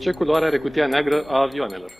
Ce culoare are cutia neagră a avioanelor?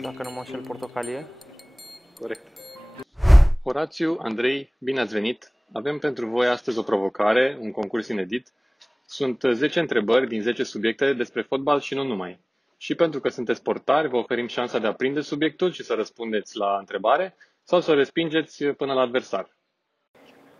Dacă nu mă înșel, portocalie. Corect. Horațiu, Andrei, bine ați venit! Avem pentru voi astăzi o provocare, un concurs inedit. Sunt 10 întrebări din 10 subiecte despre fotbal și nu numai. Și pentru că sunteți portari, vă oferim șansa de a prinde subiectul și să răspundeți la întrebare sau să o respingeți până la adversar.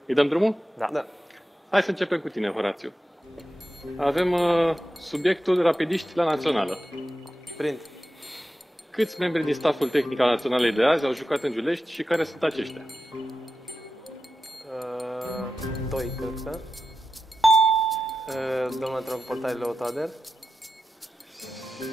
Îi dăm drumul? Da. Da. Hai să începem cu tine, Horațiu. Avem uh, subiectul rapidiști la națională. Prind. Câți membri din staful tehnic al Naționalei de azi au jucat în Giulești și care sunt aceștia? Uh, doi, cred că. Uh, domnul antrenor portare Leo Toader. Și...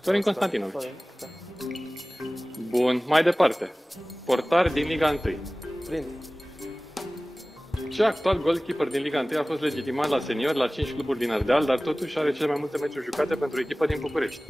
Florin Constantinovici. Florin, Da. Bun, mai departe. Portar din Liga 1. Prind. Ce actual goalkeeper din Liga 1 a fost legitimat la senior la 5 cluburi din Ardeal, dar totuși are cele mai multe meciuri jucate pentru echipa din București?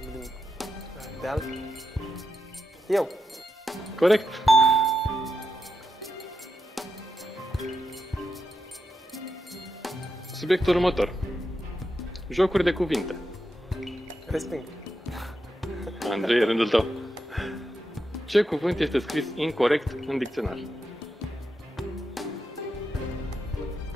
Din Ardeal. Eu. Corect. Subiectul următor. Jocuri de cuvinte. Resping. Andrei, e rândul tău. Ce cuvânt este scris incorrect în dicționar?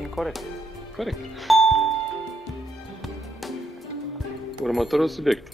Incorrect. Corect. Următorul subiect.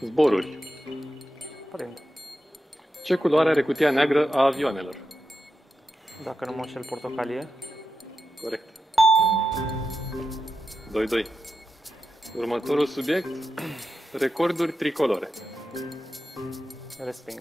Zboruri. Prind. Ce culoare are cutia neagră a avioanelor? Dacă nu mă înșel, portocalie. Corect. 2-2. Următorul subiect. Recorduri tricolore. Resping.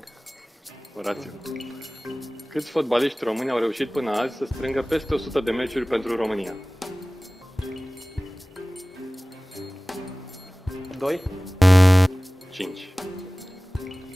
Orațiu. Câți fotbaliști români au reușit până azi să strângă peste 100 de meciuri pentru România? Doi. 5.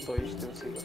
Doi știu sigur.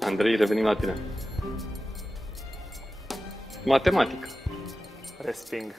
Andrei, revenim la tine. Matematică. Resping.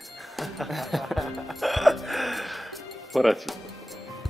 Horațiu.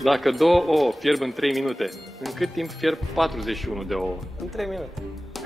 Dacă două ouă fierb în 3 minute, în cât timp fierb 41 de ouă? În trei minute.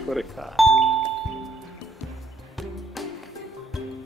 Corect.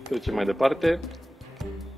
Trecem mai departe.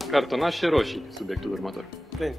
Cartonașe roșii, subiectul următor. Prind.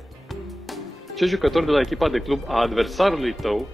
Ce jucător de la echipa de club a adversarului tău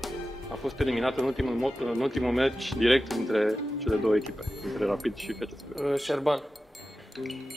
a fost eliminat în ultimul, mo- în ultimul meci direct dintre cele două echipe, dintre Rapid și FCSB? Uh, Șerban.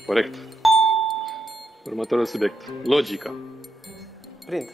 Corect. Următorul subiect. Logica. Prind.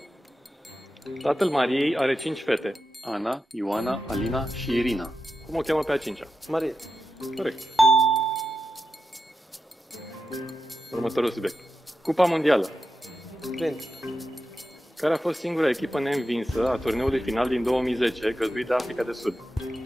Tatăl Mariei are cinci fete. Ana, Ioana, Alina și Irina. Cum o cheamă pe a cincea? Marie. Corect. Următorul subiect. Cupa Mondială. Prind. Care a fost singura echipă neînvinsă a turneului final din 2010, găzduit de Africa de Sud.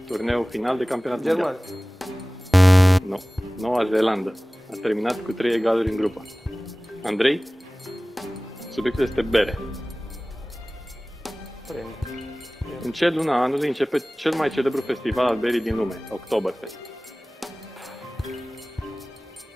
Turneul final de campionat German. mondial. Nu. Noua Zeelandă. A terminat cu trei egaluri în grupă. Andrei? Subiectul este bere. Prind. În ce lună a anului începe cel mai celebru festival al berii din lume, Oktoberfest?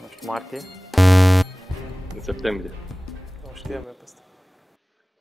Nu știu, martie. În septembrie. Nu știam eu pe asta.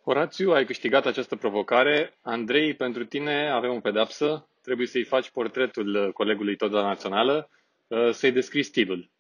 Horațiu, ai câștigat această provocare. Andrei, pentru tine avem o pedapsă. Trebuie să-i faci portretul uh, colegului tot la națională, uh, să-i descrii stilul.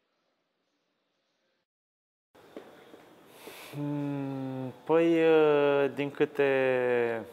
Păi, uh, din câte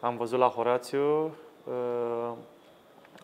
am văzut la Horațiu, uh,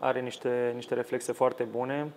are niște, niște reflexe foarte bune.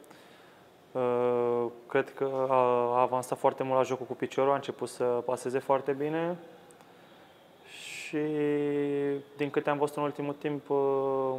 Uh, Cred că a a avansat foarte mult la jocul cu piciorul, a început să paseze foarte bine și din câte am văzut în ultimul timp, uh,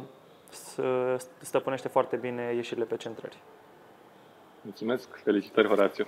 să- stăpânește foarte bine ieșirile pe centrări. Mulțumesc, felicitări, Horațiu.